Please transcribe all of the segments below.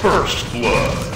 First Blood.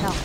Help.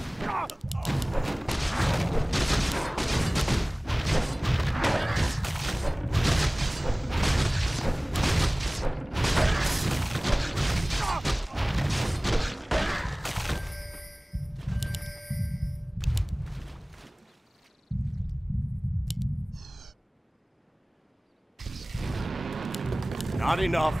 Not enough.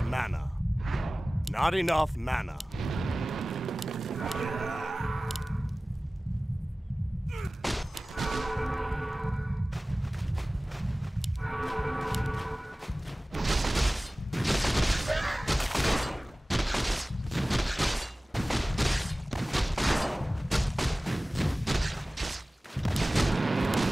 Not enough mana.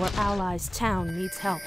Our allies' town needs help.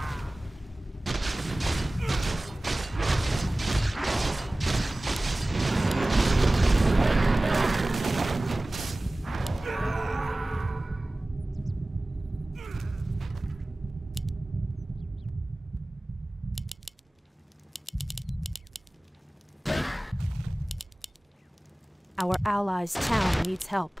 Our allies' town needs help.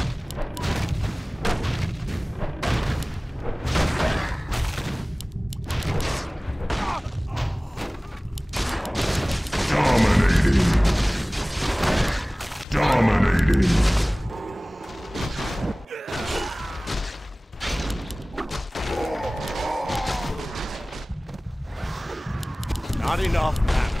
Not enough mana.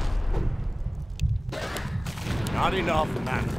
Not enough mana.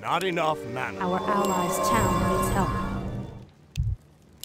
Not enough mana. Our allies' town needs help.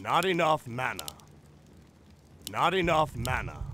Not enough mana. Not enough mana.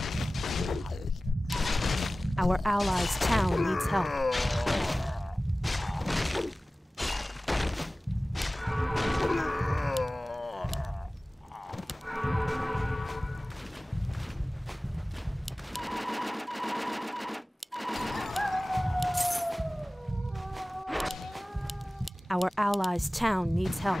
Our allies' town needs help.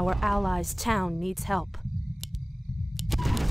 Our allies' town needs help.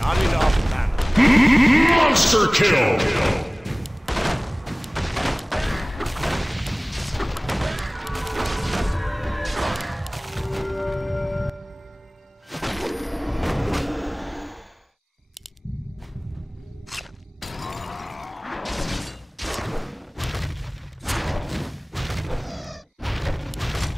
Not enough, Monster kill!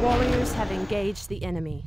warriors have engaged the enemy.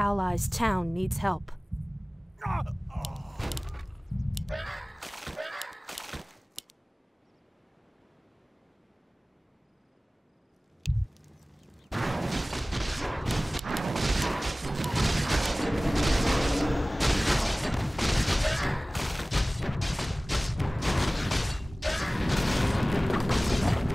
Allies' town needs help.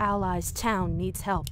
Allies' town needs help.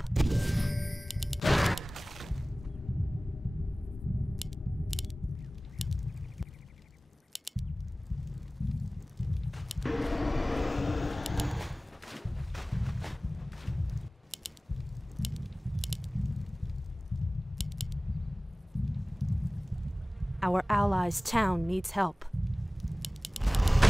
Our allies' town needs help.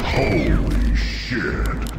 Holy shit.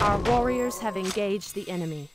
Our warriors have engaged the enemy.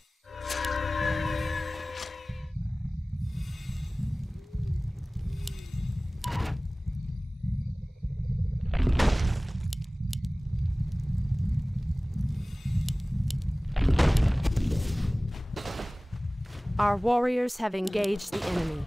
Our warriors have engaged the enemy.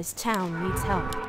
Allies' town needs help.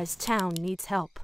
Our town needs help.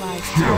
Allies'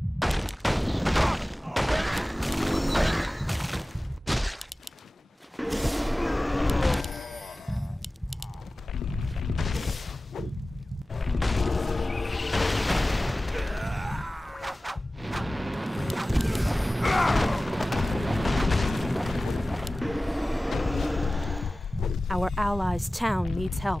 Our allies' town needs help.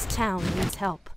Allies' town needs help.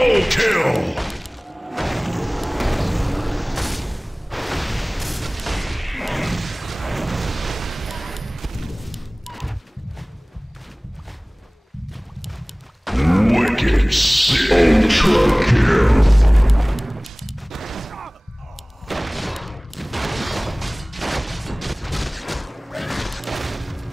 Unstoppable.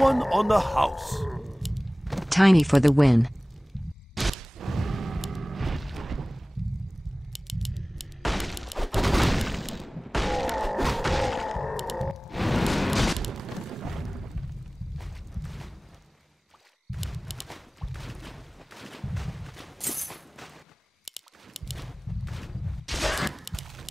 One on the house. Tiny for the win.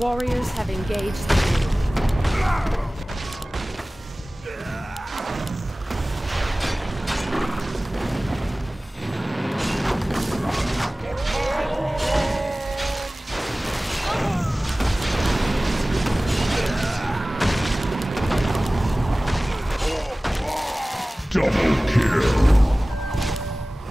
Warriors have engaged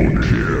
spree. Double kill.